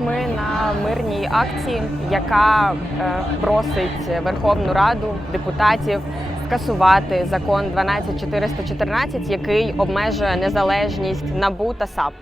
Ми на мирній акції, яка е, просить Верховну Раду депутатів скасувати закон 12414, який обмежує незалежність НАБУ та САП.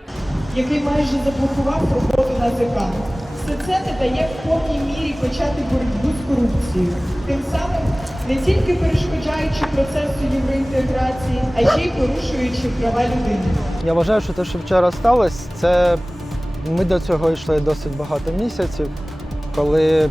який майже заблокував роботу НАЗК. Все це не дає в повній мірі почати боротьбу з корупцією, тим самим не тільки перешкоджаючи процесу євроінтеграції, а ще й порушуючи права людини. Я вважаю, що те, що вчора сталося, це ми до цього йшли досить багато місяців, коли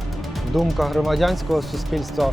думка громадянського суспільства,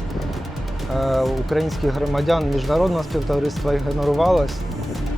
е, українських громадян, міжнародного співтовариства ігнорувалась.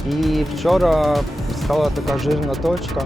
І вчора стала така жирна точка.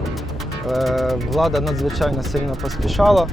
Е, Влада надзвичайно сильно поспішала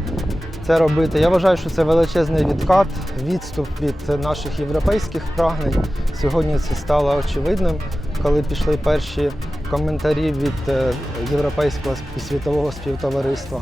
це робити. Я вважаю, що це величезний відкат, відступ від наших європейських прагнень. Сьогодні це стало очевидним, коли пішли перші коментарі від е, європейського світового співтовариства.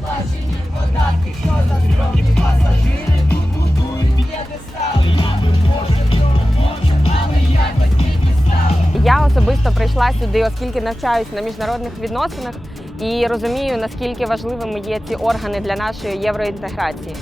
Я особисто прийшла сюди, оскільки навчаюсь на міжнародних відносинах і розумію, наскільки важливими є ці органи для нашої євроінтеграції.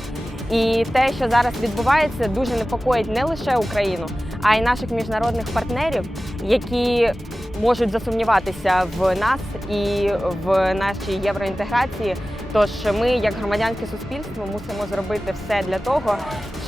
І те, що зараз відбувається, дуже непокоїть не лише Україну, а й наших міжнародних партнерів, які можуть засумніватися в нас і в нашій євроінтеграції. Тож ми, як громадянське суспільство, мусимо зробити все для того,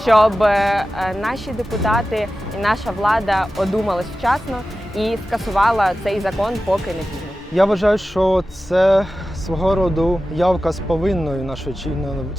щоб е, наші депутати і наша влада одумались вчасно і скасувала цей закон, поки не пізно. Я вважаю, що це свого роду явка з повинною нашої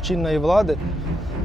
чинної, влади,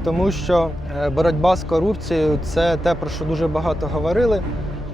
тому що е, боротьба з корупцією це те, про що дуже багато говорили.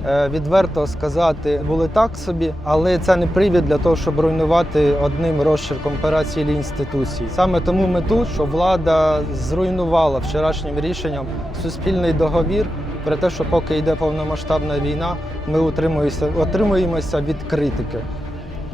Е, Відверто сказати були так собі, але це не привід для того, щоб руйнувати одним розчерком операції чи інституції. Саме тому ми тут, що влада зруйнувала вчорашнім рішенням суспільний договір про те, що поки йде повномасштабна війна, ми утримуємося, отримуємося від критики.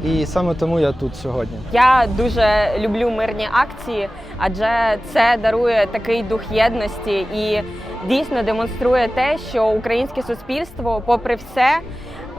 І саме тому я тут сьогодні. Я дуже люблю мирні акції, адже це дарує такий дух єдності і дійсно демонструє те, що українське суспільство, попри все,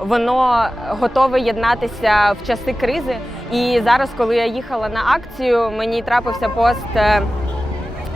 воно готове єднатися в часи кризи. І зараз, коли я їхала на акцію, мені трапився пост е,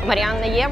Маріанни Єм.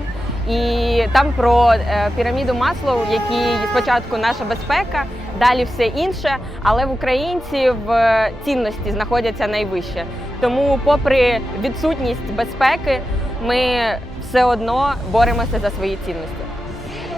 І там про е, піраміду Маслоу, який спочатку наша безпека, далі все інше. Але в українців е, цінності знаходяться найвище. Тому, попри відсутність безпеки, ми все одно боремося за свої цінності.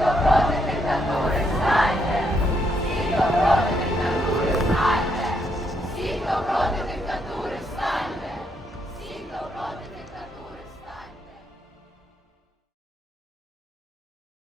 Thank you.